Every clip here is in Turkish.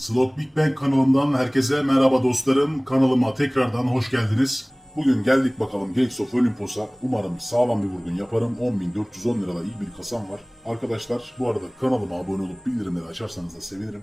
Slot Big Bang kanalından herkese merhaba dostlarım. Kanalıma tekrardan hoş geldiniz. Bugün geldik bakalım Gates of Olympus'a. Umarım sağlam bir vurgun yaparım. 10.410 lirada iyi bir kasam var. Arkadaşlar bu arada kanalıma abone olup bildirimleri açarsanız da sevinirim.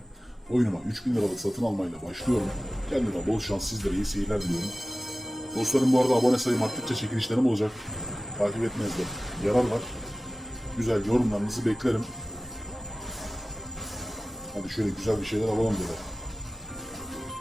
Oyunuma 3000 liralık satın almayla başlıyorum. Kendime bol şans sizlere iyi seyirler diliyorum. Dostlarım bu arada abone sayım arttıkça çekilişlerim olacak. Takip etmenizde yarar var. Güzel yorumlarınızı beklerim. Hadi şöyle güzel bir şeyler alalım dedi.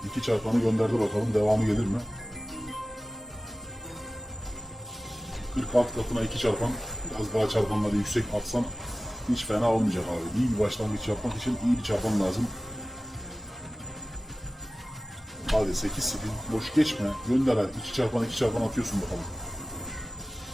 İki çarpanı gönderdi bakalım devamı gelir mi? 46 katına iki çarpan. Biraz daha çarpanları yüksek atsam hiç fena olmayacak abi. İyi bir başlangıç yapmak için iyi bir çarpan lazım. Hadi 8 spin. Boş geçme. Gönder hadi. 2 çarpan 2 çarpan atıyorsun bakalım.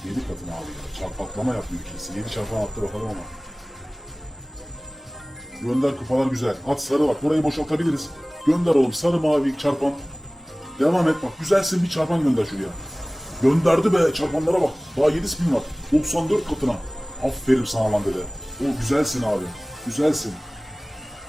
7 katına abi ya. Çarpatlama yapıyor ikisi. 7 çarpan attı bakalım ama. Gönder kupalar güzel. At sarı bak. Burayı boşaltabiliriz. Gönder oğlum. Sarı mavi çarpan. Devam et bak. Güzelsin bir çarpan gönder şuraya. Gönderdi be. Çarpanlara bak. Daha 7 spin var. 94 katına. Aferin sana lan dede. O güzelsin abi. Güzelsin.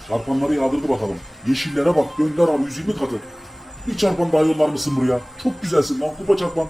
Çarpanları yağdırdı bakalım. Yeşillere bak. Gönder abi 120 katı. Bir çarpan daha yollar mısın buraya? Çok güzelsin lan. Kupa çarpan.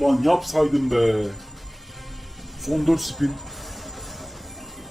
Lan yapsaydın be. Son 4 spin.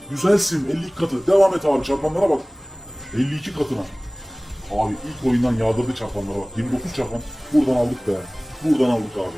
Güzelsin 52 katı. Devam et abi çarpanlara bak. 52 katına. Abi ilk oyundan yağdırdı çarpanlara bak. 29 çarpan. Buradan aldık be. Buradan aldık abi.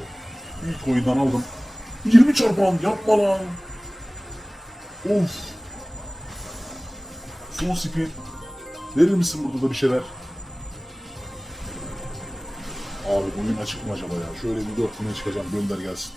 İlk oyundan aldım. 20 çarpan yapma lan. Of. Son spin. Verir misin burada da bir şeyler? Abi oyun açık mı acaba ya? Şöyle bir dört güne çıkacağım gönder gelsin.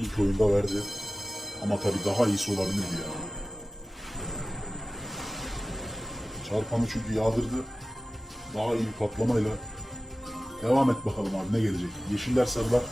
İlk oyunda verdi. Ama tabii daha iyisi olabilirdi ya. Çarpanı çünkü yağdırdı. Daha iyi bir patlamayla. Devam et bakalım abi ne gelecek. Yeşiller sarılar.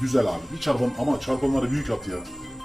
Güzel abi. Bir çarpan ama çarpanları büyük at ya.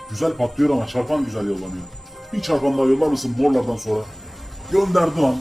Güzel patlıyor ama çarpan güzel yollanıyor. Bir çarpan daha yollar mısın morlardan sonra? Gönderdi lan.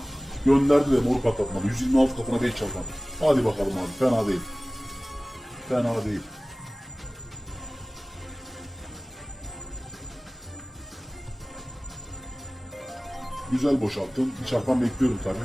Gönderdi de mor patlatmadı. 126 katına 5 çarpan. Hadi bakalım abi. Fena değil. Fena değil. Güzel boşalttın. Bir çarpan bekliyorum tabi.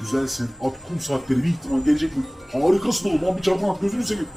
Güzelsin. At kum saatleri bir ihtimal gelecek mi? Harikasın oğlum. Lan bir çarpan at gözünü seveyim.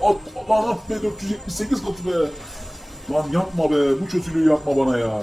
At. Lan at be 478 katı be. Lan yapma be. Bu kötülüğü yapma bana ya.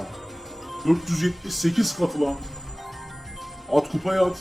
478 katı lan. At kupaya at.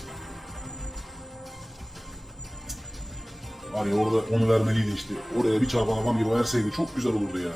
Var orada onu vermeliydi işte. Oraya bir çarpan adam gibi verseydi çok güzel olurdu ya.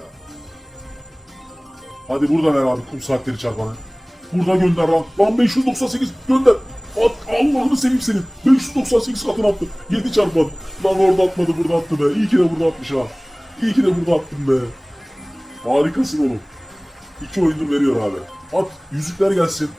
Hadi burada ver abi kum saatleri çarpanı. Burada gönder lan. Lan 598 gönder. At Allah'ını seveyim senin. 598 katını attı. 7 çarpan. Lan orada atmadı burada attı be. İyi ki de burada atmış ha. İyi ki de burada attım be. Harikasın oğlum. İki oyundur veriyor abi. At yüzükler gelsin.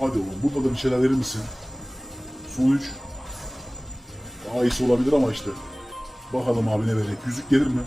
Hadi oğlum burada da bir şeyler verir misin? Son 3. Daha iyisi olabilir ama işte. Bakalım abi ne verecek. Yüzük gelir mi?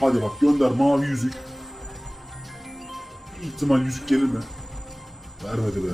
Hadi bak gönder mavi yüzük. İhtimal yüzük gelir mi? Vermedi be.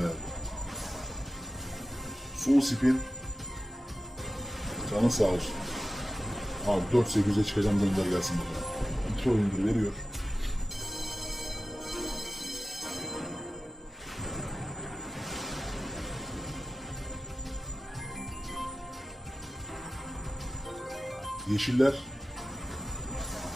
Son spin. Canın sağ olsun. Abi 4-8'e çıkacağım gönder gelsin bakalım. İki oyundur veriyor. Yeşiller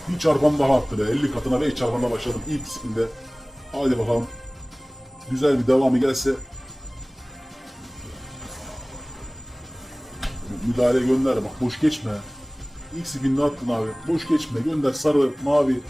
bir çarpan daha attı be. 50 katına 5 çarpanla başladım ilk spinde. Hadi bakalım. Güzel bir devamı gelse. Müdahale gönder bak boş geçme. İlk spinde attın abi. Boş geçme. Gönder sarı, mavi.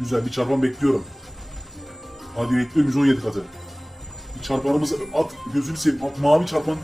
Güzel bir çarpan bekliyorum. Hadi bekliyorum 117 katı. Bir çarpanımızı at. Gözünü seveyim. At mavi çarpan.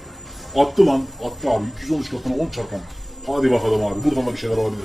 Attı lan. Attı abi. 213 katına 10 çarpan. Hadi bakalım abi. Buradan da bir şeyler olabilir.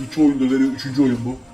İki oyunda veriyor. Üçüncü oyun bu.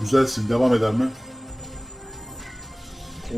Güzelsin. Devam eder mi?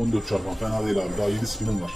14 çarpan. Fena değil abi. Daha 7 spinim var.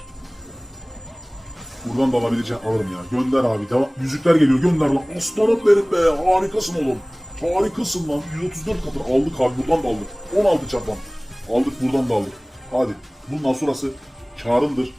Buradan da alabileceğim alırım ya. Gönder abi. Devam. Yüzükler geliyor. Gönder lan. Aslanım benim be. Harikasın oğlum. Harikasın lan. 134 katını aldık abi. Buradan da aldık. 16 çarpan. Aldık buradan da aldık. Hadi. Bundan sonrası karındır.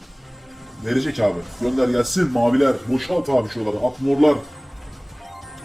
Verecek abi. Gönder gelsin maviler. Boşalt abi şuraları. At morlar.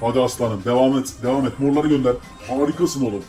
Hadi aslanım. Devam et. Devam et. Morları gönder. Harikasın oğlum.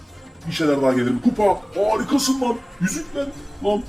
Bir şeyler daha gelir? Kupa. Harikasın lan. Yüzükler. Lan.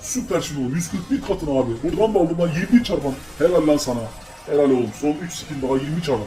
Süpersin oğlum. 141 katın abi. Buradan da aldım lan 20 çarpan. Helal lan sana. Helal oğlum. Son 3 skin daha 20 çarpan.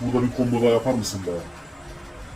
Burada bir combo daha yapar mısın be?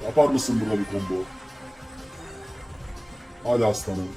Yapar mısın burada bir combo? Hadi aslanım.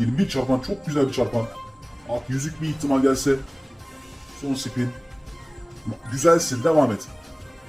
21 çarpan çok güzel bir çarpan. At yüzük bir ihtimal gelse. Son spin. Güzelsin devam et.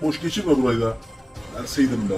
Boş geçirme burayı da. Verseydim be.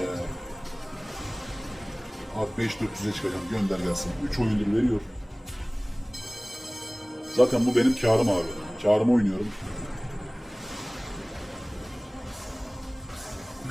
Abi 5400'e çıkacağım gönder gelsin. 3 oyundur veriyor. Zaten bu benim karım abi. Karımı oynuyorum.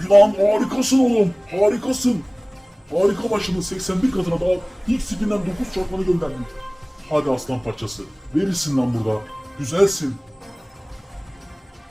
Yunan harikasın oğlum. Harikasın. Harika başladın 81 katına daha ilk spinden 9 çarpanı gönderdin. Hadi aslan parçası. Verirsin lan burada. Güzelsin.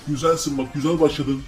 Güzelsin bak güzel başladın.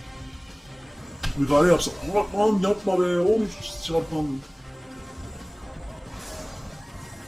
Müdahale yapsa. Bak lan yapma be. 13 çarpan.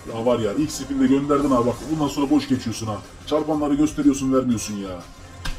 Ya var ya ilk spinde gönderdin ha bak. Bundan sonra boş geçiyorsun ha. Çarpanları gösteriyorsun vermiyorsun ya.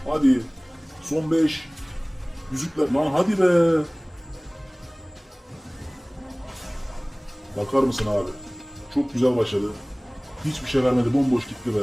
Hadi. Son 5. Yüzükler. Lan hadi be. Bakar mısın abi? Çok güzel başladı. Hiçbir şey vermedi. Bomboş gitti be.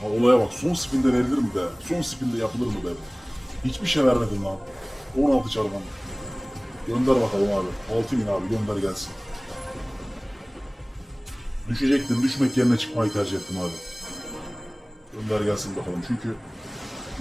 Ha, olaya bak. Son spinde verilir mi be? Son spinde yapılır mı be? Hiçbir şey vermedin lan. 16 çarpan. Gönder bakalım abi. 6000 abi gönder gelsin. Düşecektin. Düşmek yerine çıkmayı tercih ettim abi. Gönder gelsin bakalım. Çünkü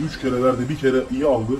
3 kere verdi. Bir kere iyi aldı.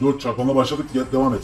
4 çarpanla başladık. Devam et.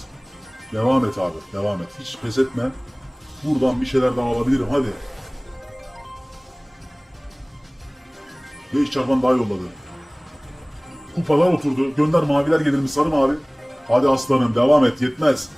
Devam et abi. Devam et. Hiç pes etme. Buradan bir şeyler daha alabilirim. Hadi. 5 çarpan daha yolladı. Kupalar oturdu. Gönder maviler gelir mi? Sarı mavi. Hadi aslanım devam et. Yetmez.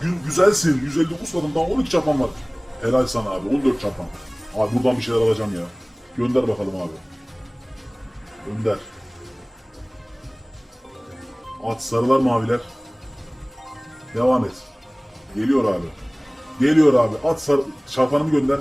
Gü güzelsin. 159 kadın daha 12 çarpan var. Helal sana abi. 14 çarpan. Abi buradan bir şeyler alacağım ya. Gönder bakalım abi. Gönder. At sarılar maviler. Devam et. Geliyor abi. Geliyor abi. At sarı... Çarpanımı gönder.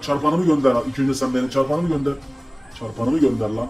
Çarpanımı gönder. İlk önce sen benim çarpanımı gönder. Çarpanımı gönder lan.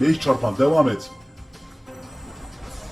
5 çarpan. Devam et.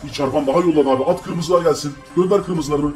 Bir çarpan daha yolladı abi. At kırmızılar gelsin. Gönder kırmızılarımı.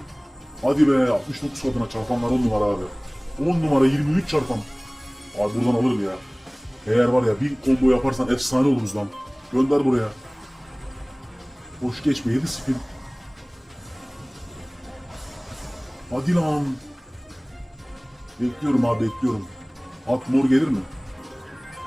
Hadi be. 69 kadına çarpanlar 10 numara abi. 10 numara 23 çarpan. Abi buradan alırım ya. Eğer var ya bir combo yaparsan efsane oluruz lan. Gönder buraya. Boş geçme 7 spin. Hadi lan. Bekliyorum abi bekliyorum. At mor gelir mi?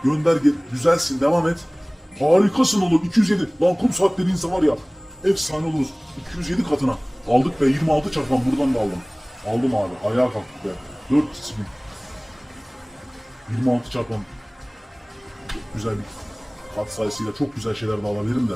Gönder gel. Güzelsin devam et. Harikasın oğlum 207. Lan kum saat dediğin var ya. Efsane oluruz. 207 katına. Aldık be 26 çarpan buradan da aldım. Aldım abi ayağa kalktık be. 4 spin. 26 çarpan. Güzel bir kat sayısıyla çok güzel şeyler de alabilirim de.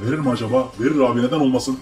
Verir mi acaba? Verir abi neden olmasın?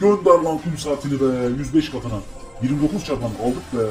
Gönder lan kum saatini be 105 katına. 29 çarpan aldık be.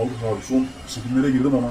Aldık abi son spinlere girdim ama.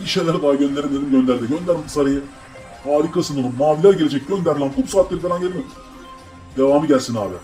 Bir şeyler daha gönderin dedim gönderdi. Gönder sarıyı. Harikasın oğlum. Maviler gelecek gönder lan. Kum saatleri falan gelir mi? Devamı gelsin abi.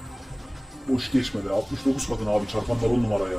Boş geçme be. 69 katına abi çarpanlar 10 numara ya.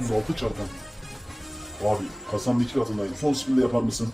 36 çarpan. Abi kasanın iki katındayım. Son spinde yapar mısın?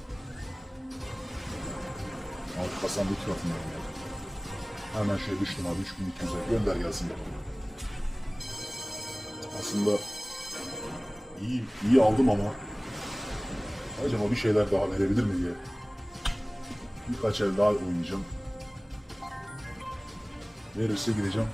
Abi kasanın iki katındayım ya. Hemen şöyle düştüm abi 3200'e. Gönder gelsin. Aslında iyi iyi aldım ama acaba bir şeyler daha verebilir mi diye. Birkaç el daha oynayacağım. Verirse gideceğim.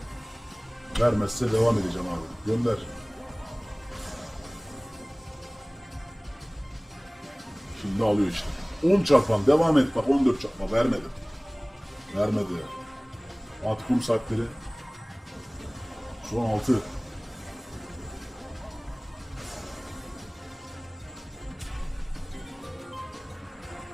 Vermezse devam edeceğim abi. Gönder. Şimdi alıyor işte. 10 çarpan devam et bak 14 çarpan vermedi. Vermedi. At kum saatleri. Son 6.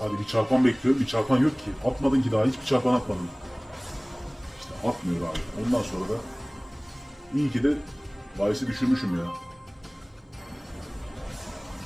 Hadi bir çarpan bekliyorum. Bir çarpan yok ki. Atmadın ki daha. Hiçbir çarpan atmadın. İşte atmıyor abi. Ondan sonra da iyi ki de bahisi düşürmüşüm ya.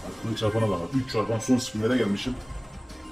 Attığı çarpana bak. 3 çarpan son spinlere gelmişim.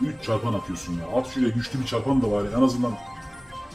3 çarpan atıyorsun ya. At şuraya güçlü bir çarpan da var. En azından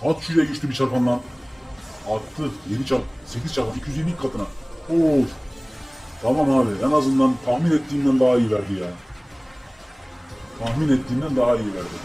at şuraya güçlü bir çarpan lan. Attı. 7 çarp, 8 çarpan. 220 katına. Of. Tamam abi en azından tahmin ettiğimden daha iyi verdi ya. Tahmin ettiğimden daha iyi verdi.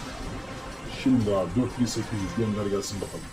Şimdi abi 4800 gönder gelsin bakalım.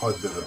Hadi dede.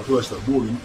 Arkadaşlar bu oyun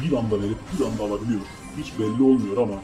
bir anda verip bir anda alabiliyor. Hiç belli olmuyor ama.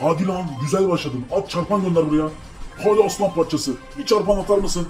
Hadi lan güzel başladın. At çarpan gönder buraya. Hadi aslan parçası. Bir çarpan atar mısın?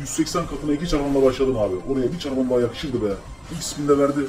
180 katına iki çarpanla başladım abi. Oraya bir çarpan daha yakışırdı be. İlk spinde verdi.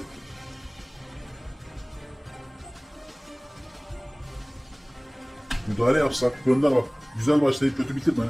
Müdahale yapsak, gönder bak. Güzel başlayıp kötü bitirme.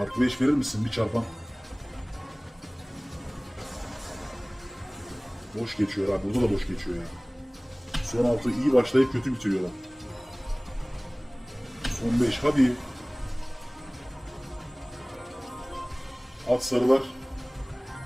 Artı 5 verir misin bir çarpan? Boş geçiyor abi. Burada da boş geçiyor ya. Son 6 iyi başlayıp kötü bitiriyorlar. Son 5 hadi. At sarılar.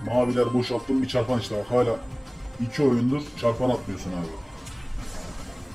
Maviler boşalttım bir çarpan işte. Hala iki oyundur çarpan atmıyorsun abi.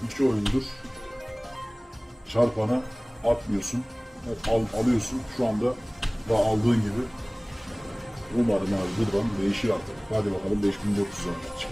İki oyundur çarpanı atmıyorsun. Al, alıyorsun. Şu anda da aldığın gibi. Umarım abi buradan değişir artık. Hadi bakalım 5400 artık.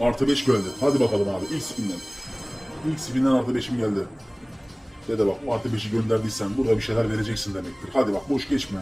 Artı 5 geldi. Hadi bakalım abi ilk spinden. İlk spinden artı 5'im geldi. Dede bak o artı 5'i gönderdiysen burada bir şeyler vereceksin demektir. Hadi bak boş geçme.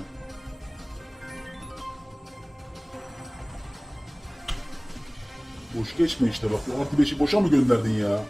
Boş geçme işte bak o artı 5'i boşa mı gönderdin ya?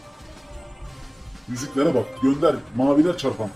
Yüzüklere bak gönder maviler çarpan.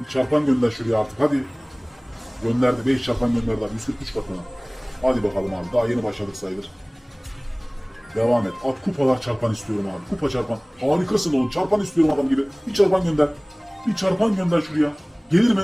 Bir çarpan gönder şuraya artık hadi. Gönderdi 5 çarpan gönderdi abi 143 katına. Hadi bakalım abi daha yeni başladık sayılır. Devam et. At kupalar çarpan istiyorum abi. Kupa çarpan. Harikasın oğlum. Çarpan istiyorum adam gibi. Bir çarpan gönder. Bir çarpan gönder şuraya. Gelir mi?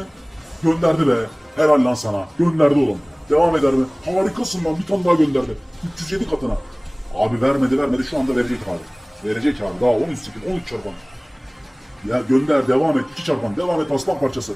Gönderdi be. Helal lan sana. Gönderdi oğlum. Devam eder mi? Harikasın lan. Bir tane daha gönderdi. 307 katına. Abi vermedi vermedi. Şu anda verecek abi. Verecek abi. Daha 13 spin. 13 çarpan. Ya gönder. Devam et. 2 çarpan. Devam et aslan parçası.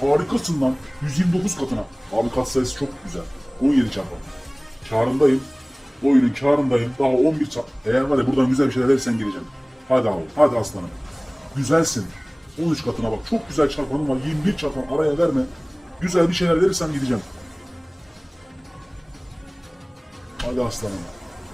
Harikasın lan. 129 katına. Abi kat sayısı çok güzel. 17 çarpan. Karındayım. Oyunun karındayım. Daha 11 çap. Eğer var ya buradan güzel bir şeyler verirsen gireceğim. Hadi abi. Hadi aslanım. Güzelsin. 13 katına bak. Çok güzel çarpanım var. 21 çarpan araya verme. Güzel bir şeyler verirsen gideceğim. Hadi aslanım.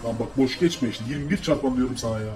Lan bak boş geçme işte. 21 çarpan diyorum sana ya.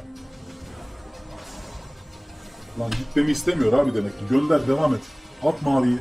Lan gitmemi istemiyor abi demek ki. Gönder devam et. At maviyi.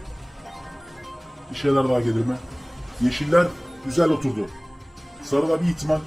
Bir şeyler daha gelir mi? Yeşiller güzel oturdu. Sarıda bir ihtimal.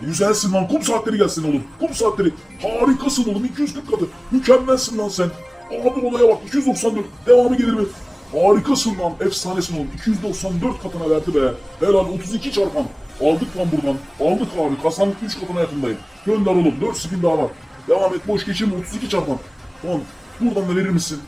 Güzelsin lan kum saatleri gelsin oğlum. Kum saatleri. Harikasın oğlum 240 katı. Mükemmelsin lan sen. Abi olaya bak 294. Devamı gelir mi? Harikasın lan. Efsanesin oğlum. 294 katına verdi be. Helal 32 çarpan. Aldık lan buradan. Aldık abi. Kasanın 3 katına yakındayım. Gönder oğlum. 4 spin daha var. Devam et. Boş geçirme. 32 çarpan. Tamam. Buradan da verir misin?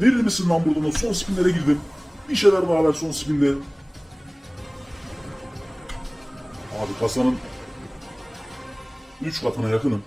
Verir misin lan buradan da? Son spinlere girdim. Bir şeyler daha ver son spinde. Abi kasanın 3 katına yakınım.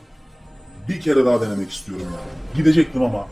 Bir kere daha denemek istiyorum ya. Gidecektim ama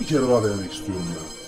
bir kere daha denemek istiyorum ya.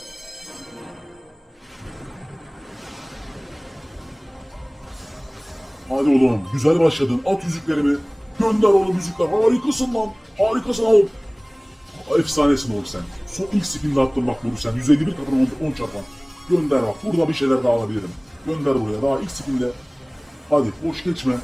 Hadi oğlum güzel başladın. At yüzüklerimi. Gönder oğlum yüzükler. Harikasın lan. Harikasın oğlum. Efsanesin oğlum sen. Son ilk spinde attın bak bunu sen. 151 katına 10 çarpan. Gönder bak. Burada bir şeyler daha alabilirim. Gönder buraya. Daha ilk spinde Hadi boş geçme.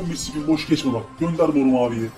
11 spin boş geçme bak. Gönder boru maviyi.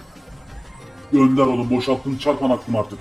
Gönder oğlum boşalttın çarpan aklım artık.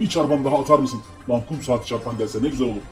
Bir çarpan daha atar mısın? Lan kum saati çarpan gelse ne güzel olur.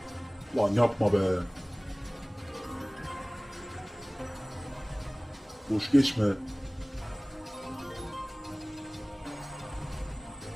Lan yapma be. Boş geçme.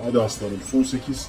Hadi aslanım son 8.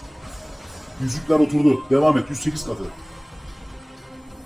Yüzükler oturdu. Devam et 108 katı.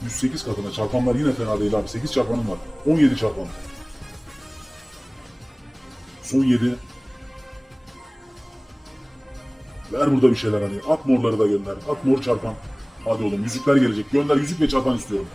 108 katına çarpanlar yine fena değil abi. 8 çarpanım var. 17 çarpan. Son 7. Ver burada bir şeyler hani. At morları da gönder. At mor çarpan. Hadi oğlum yüzükler gelecek. Gönder yüzük ve çarpan istiyorum.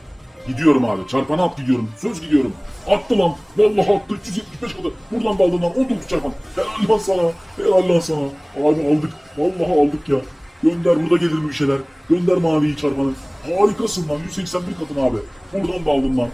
Gidiyorum abi. Çarpana at gidiyorum. Söz gidiyorum. Attı lan. Vallahi attı. 375 katı. Buradan da aldın lan. 19 çarpan. Helal lan sana. Helal lan sana. Abi aldık. Vallahi aldık ya. Gönder burada gelir mi bir şeyler. Gönder maviyi çarpanı. Harikasın lan. 181 katın abi. Buradan da aldım lan.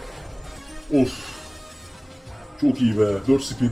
Of. Çok iyi be. 4 spin.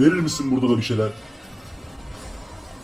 Verir misin burada da bir şeyler?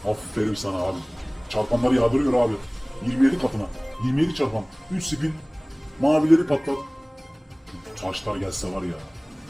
Aferin sana abi. Çarpanları yağdırıyor abi. 27 katına. 27 çarpan. 3 spin. Mavileri patlat. Taşlar gelse var ya.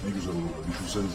Ne güzel olur. Düşünsenize.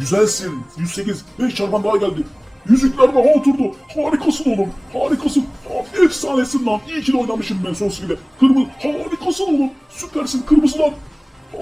Güzelsin. 108. 5 çarpan daha geldi. Yüzükler daha oturdu. Harikasın oğlum. Harikasın. Abi efsanesin lan. İyi ki de oynamışım ben son skill'e. Kırmızı. Harikasın oğlum. Süpersin. Kırmızılar.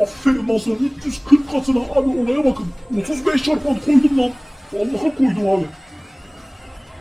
Aferin lan sana. 340 katına. Abi olaya bakın. 35 çarpan koydum lan. Vallahi koydum abi.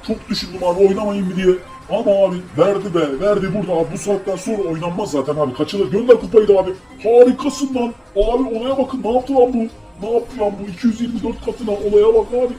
Çok düşündüm abi oynamayın mı diye. Ama abi verdi be verdi burada abi. Bu saatten sonra oynanmaz zaten abi. Kaçılır gönder kupayı da abi. Harikasın lan. Abi olaya bakın. Ne yaptı lan bu? Ne yaptı lan bu? 224 katına olaya bak abi.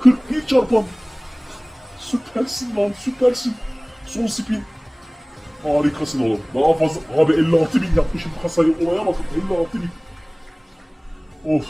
41 çarpan. Süpersin lan süpersin. Son spin. Harikasın oğlum. Daha fazla. Abi 56 bin yapmışım kasayı. Olaya bakın. 56 bin. Of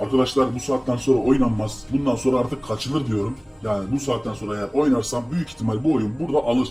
Arkadaşlar bu saatten sonra oynanmaz. Bundan sonra artık kaçılır diyorum. Yani bu saatten sonra eğer oynarsam büyük ihtimal bu oyun burada alır.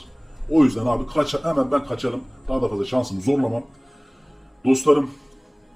O yüzden abi kaça, hemen ben kaçarım. Daha da fazla şansımı zorlamam. Dostlarım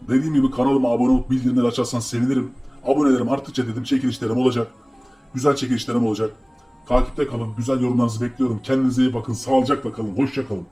dediğim gibi kanalıma abone olup bildirimleri açarsan sevinirim. Abonelerim arttıkça dedim çekilişlerim olacak. Güzel çekilişlerim olacak. Takipte kalın. Güzel yorumlarınızı bekliyorum. Kendinize iyi bakın. Sağlıcakla kalın. Hoşça kalın.